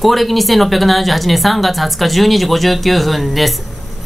公暦2678年3月20日12時59分です。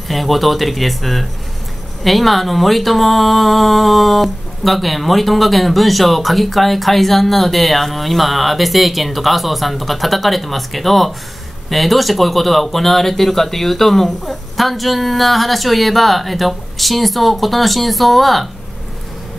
えー、後藤輝樹です。えー、今、あの、森友学園、森友学園の文章書き換え改ざんなので、あの、今、安倍政権とか麻生さんとか叩かれてますけど、えー、どうしてこういうことが行われてるかというと、もう、単純な話を言えば、えっ、と、真相、事の真相は、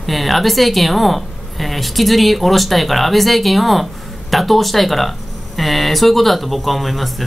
え安倍政権を、え引きずり下ろしたいから、安倍政権を打倒したいから、えー、そういうことだと僕は思います。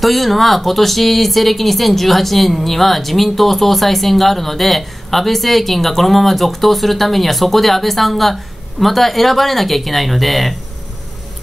というのは、今年西暦2018年には自民党総裁選があるので、安倍政権がこのまま続投するためには、そこで安倍さんがまた選ばれなきゃいけないので、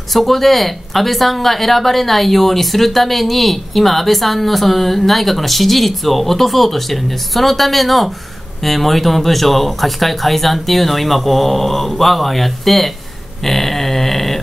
そこで安倍さんが選ばれないようにするために、今、安倍さんのその内閣の支持率を落とそうとしてるんです。そのための、えー、森友文書書き換え改ざんっていうのを今こう、わーわーやって、えー、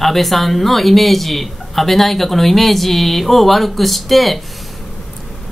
安倍さんのイメージ安倍内閣のイメージを悪くして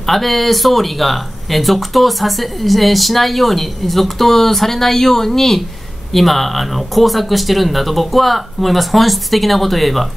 安倍総理が続投させしないように続投されないように今あの工作してるんだと僕は思います。本質的なことを言えば。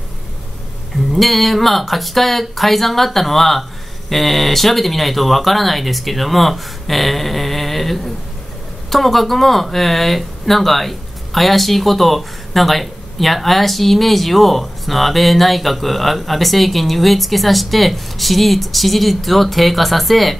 でまあ書き換え改ざんがあったのは、えー、調べてみないとわからないですけれども、えー、ともかくも、えー、なんか怪しいことなんかや怪しいイメージをその安倍内閣、安倍政権に植え付けさせて支持率支持率を低下させ、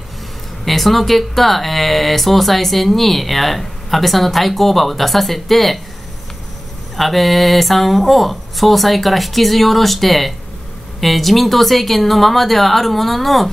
え、その結果、えー、総裁選に、え、安倍さんの対抗馬を出させて安倍さんを総裁から引きずり下ろして、え自民党政権のままではあるものの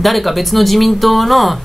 誰か別の自民党の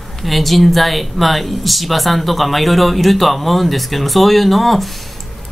人材、まあ、石破さんとか、まあ、いろいろいるとは思うんですけどもそういうのを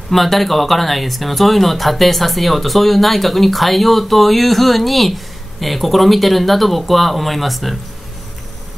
まあ誰かわからないですけどそういうのを立てさせようとそういう内閣に変えようというふうに、えー、試みてるんだと僕は思います。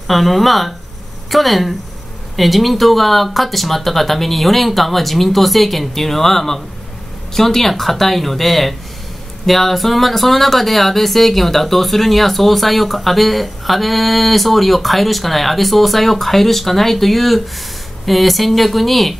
あのまあ去年、えー、自民党が勝ってしまったがために4年間は自民党政権っていうのは、まあ、基本的には硬いのででそのその中で安倍政権を打倒するには総裁を安倍安倍総理を変えるしかない安倍総裁を変えるしかないという、えー、戦略に、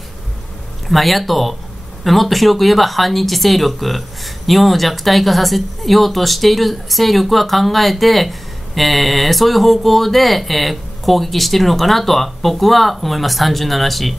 まあ、野党もっと広く言えば反日勢力、日本を弱体化させようとしている勢力は考えて、えー、そういう方向で、えー、攻撃してるのかなとは僕は思います、単純な話。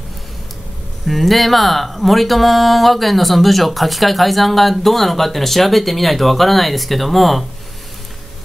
で、まあ、森友学園のその文書書き換え改ざんがどうなのかっていうのを調べてみないとわからないですけども、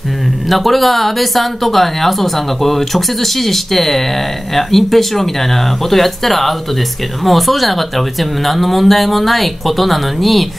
うん、だこれが安倍さんとかね、麻生さんがこう直接指示して、隠蔽しろみたいなことをやってたらアウトですけども、そうじゃなかったら別に何の問題もないことなのに、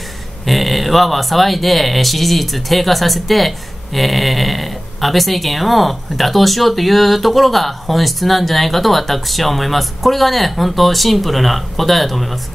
えー、わーわー騒いで支持率低下させて、えー、安倍政権を打倒しようというところが本質なんじゃないかと私は思います。これがね、本当シンプルな答えだと思います。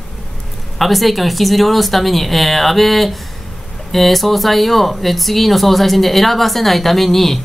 安倍政権を引きずり下ろすために、えー、安倍えー、総裁を、えー、次の総裁選で選ばせないために、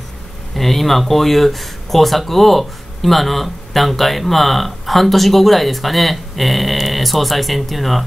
えー、今こういう工作を今の段階、まあ、半年後ぐらいですかね、えー、総裁選っていうのは、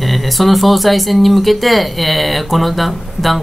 えー、その総裁選に向けて、えー、この段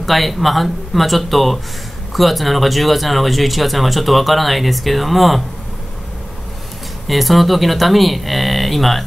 階、まあはまあ、ちょっと9月なのか10月なのか11月なのかちょっとわからないですけれども、えー、その時のために、えー、今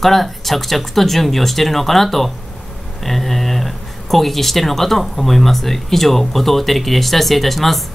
から着々と準備をしているのかなとえー、攻撃してるのかと思います。以上、後藤輝樹でした。失礼いたします。